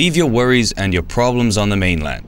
leave your worries and your problems on the mainland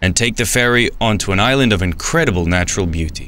and take the ferry onto an island of incredible natural beauty.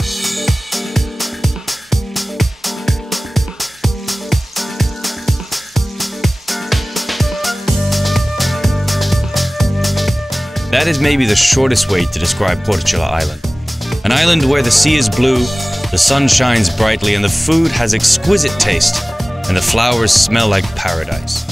That is maybe the shortest way to describe Korčula Island. An island where the sea is blue, the sun shines brightly, and the food has exquisite taste, and the flowers smell like paradise.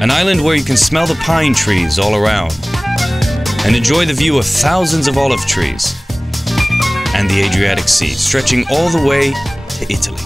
An island where you can smell the pine trees all around, and enjoy the view of thousands of olive trees, and the Adriatic Sea stretching all the way to Italy.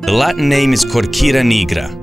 The Latin name is Corcyra nigra,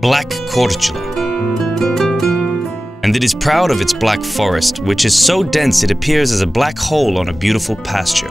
Black Korčula. It is proud of its black forest, which is so dense it appears as a black hole on a beautiful pasture.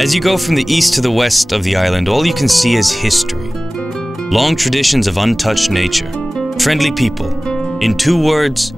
As you go from the east to the west of the island, all you can see is history. Long traditions of untouched nature, friendly people, in two words,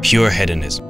pure hedonism.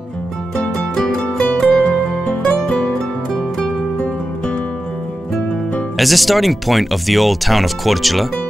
As a starting point of the old town of Korčula,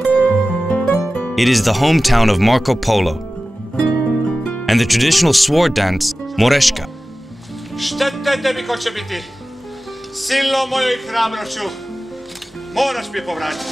it is the hometown of Marco Polo and the traditional sword dance Moreška. Štete tebi ko će biti. Silno mojoj hrabroću. Moraš mi povratiti.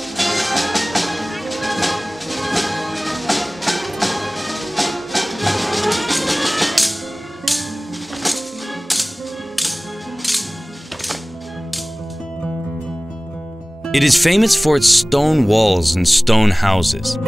It is famous for its stone walls and stone houses.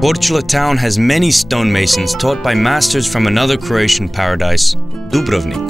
Korčula town has many stonemasons taught by masters from another Croatian paradise, Dubrovnik.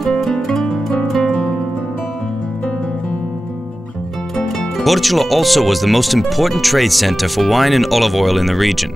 Korčula also was the most important trade center for wine and olive oil in the region.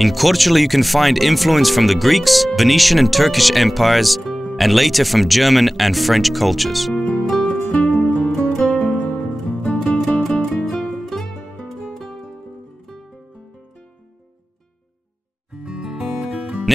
In Korčula you can find influence from the Greeks, Venetian and Turkish empires, and later from German and French cultures.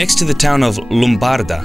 Next to the town of Lumbarda,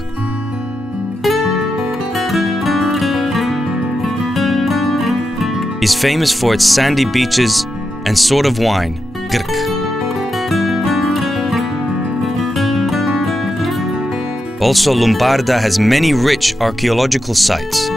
is famous for its sandy beaches and sort of wine, Grk. Also, Lumbarda has many rich archaeological sites.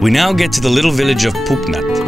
We now get to the little village of Pupnat.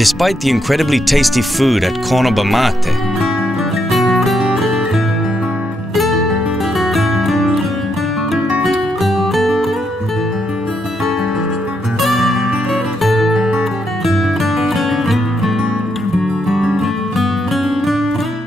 Despite the incredibly tasty food at Konoba Mate,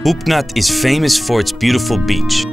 Pupnat is famous for its beautiful beach,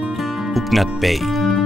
Pupnat Bay.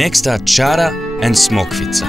Next are Čara and Smokvica.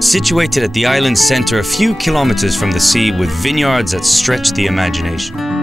Situated at the island's center a few kilometers from the sea with vineyards that stretch the imagination.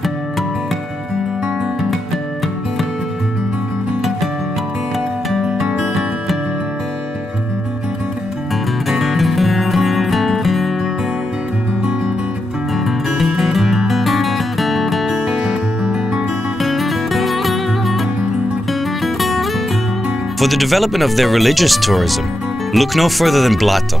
For the development of their religious tourism, look no further than Blato.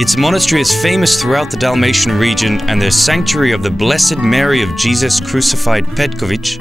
Its monastery is famous throughout the Dalmatian region and their sanctuary of the Blessed Mary of Jesus Crucified Petkovic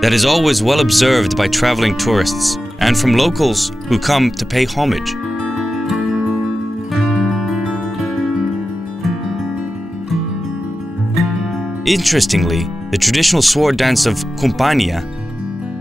that is always well observed by traveling tourists and from locals who come to pay homage. Interestingly, the traditional sword dance of Kumpania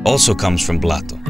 also comes from Blato.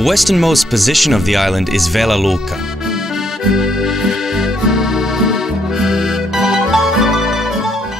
The westernmost position of the island is Vela Luka.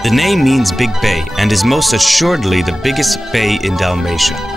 The name means big bay and is most assuredly the biggest bay in Dalmatia.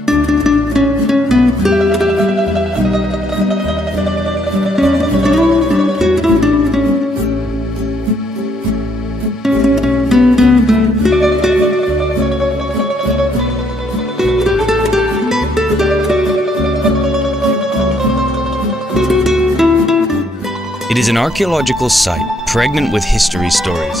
Is an archaeological site pregnant with history stories,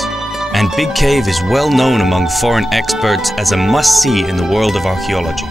and Big Cave is well known among foreign experts as a must see in the world of archaeology.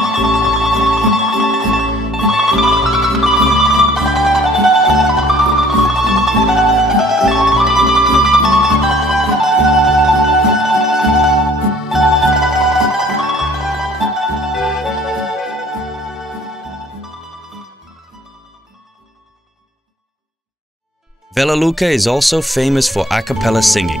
Vela Luka is also famous for a cappella singing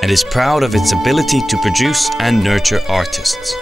and is proud of its ability to produce and nurture artists.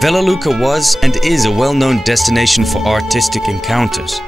Vela Luka was and is a well-known destination for artistic encounters.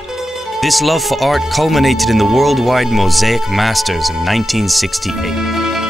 This love for art culminated in the Worldwide Mosaic Masters in 1968.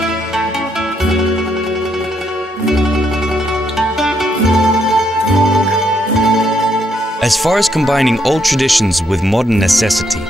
As far as combining old traditions with modern necessity,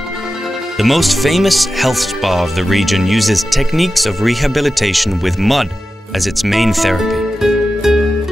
the most famous health spa of the region uses techniques of rehabilitation with mud as its main therapy.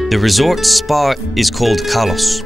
The resort spa is called Kalos.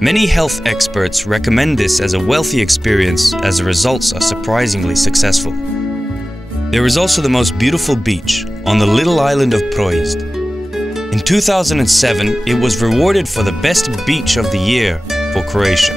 Many health experts recommend this as a wealthy experience as the results are surprisingly successful. There is also the most beautiful beach on the little island of Proizd. In 2007, it was rewarded for the best beach of the year Croatia.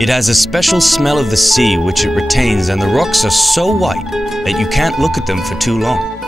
It has a special smell of the sea which it retains and the rocks are so white that you can't look at them for too long.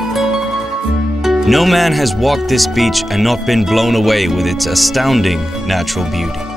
No man has walked this beach and not been blown away with its astounding natural beauty.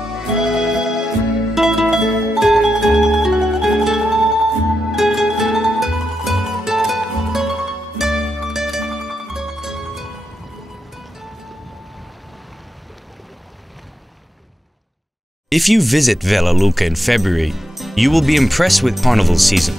If you visit Vela Luka in February, you will be impressed with carnival season.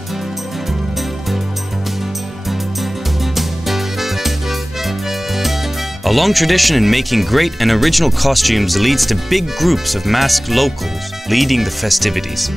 A long tradition in making great and original costumes leads to big groups of masked locals leading the festivities.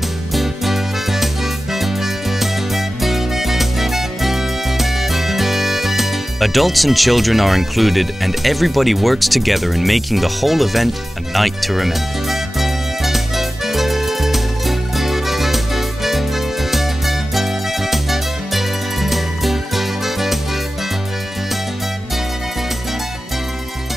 Adults and children are included and everybody works together in making the whole event a night to remember.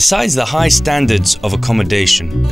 Besides the high standards of accommodation,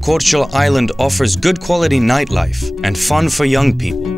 Korčula Island offers good quality nightlife and fun for young people.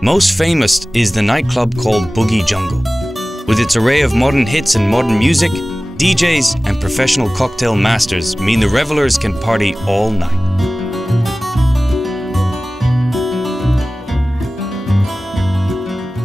Most famous is the nightclub called Boogie Jungle. With its array of modern hits and modern music, DJs and professional cocktail masters mean the revelers can party all night.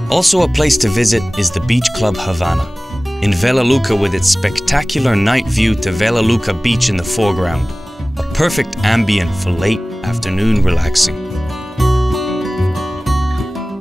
Also a place to visit is the Beach Club Havana in Vela Luka with its spectacular night view to Vela Luka Beach in the foreground, a perfect ambient for late afternoon relaxing.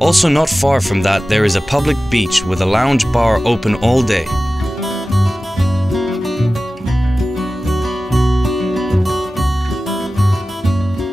Also not far from that there is a public beach with a lounge bar open all day.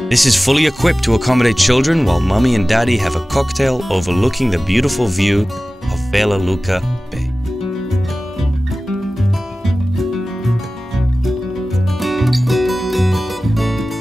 This is fully equipped to accommodate children while mummy and daddy have a cocktail overlooking the beautiful view of Vela Luka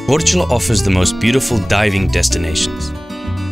Korčula offers the most beautiful diving destinations.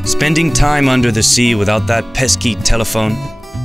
Spending time under the sea without that pesky telephone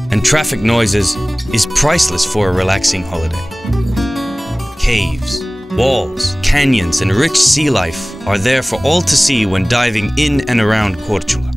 and traffic noises is priceless for a relaxing holiday. Caves, walls, canyons, and rich sea life are there for all to see when diving in and around Korčula.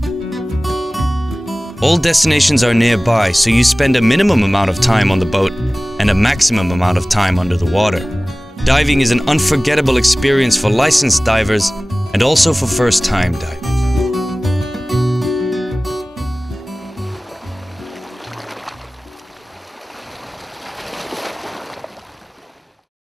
All destinations are nearby, so you spend a minimum amount of time on the boat and a maximum amount of time under the water. Diving is an unforgettable experience for licensed divers and also for first time divers.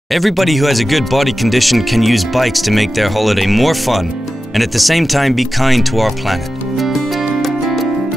Everybody who has a good body condition can use bikes to make their holiday more fun and at the same time be kind to our planet.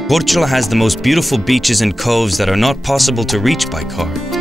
Korčula has the most beautiful beaches and coves that are not possible to reach by car.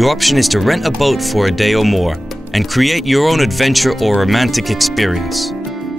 Your option is to rent a boat for a day or more and create your own adventure or romantic experience.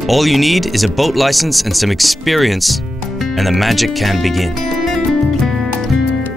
All you need is a boat license and some experience, and the magic can begin.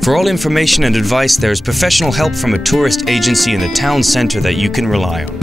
For all information and advice, there is professional help from a tourist agency in the town center that you can rely on.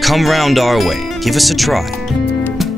Come round our way, give us a try.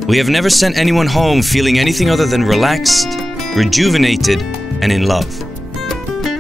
We have never sent anyone home feeling anything other than relaxed, rejuvenated, and in love.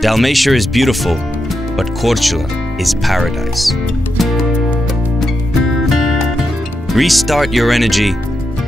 Dalmatia is beautiful, but Korčula is paradise. Restart your energy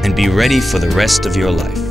and be ready for the rest of your life.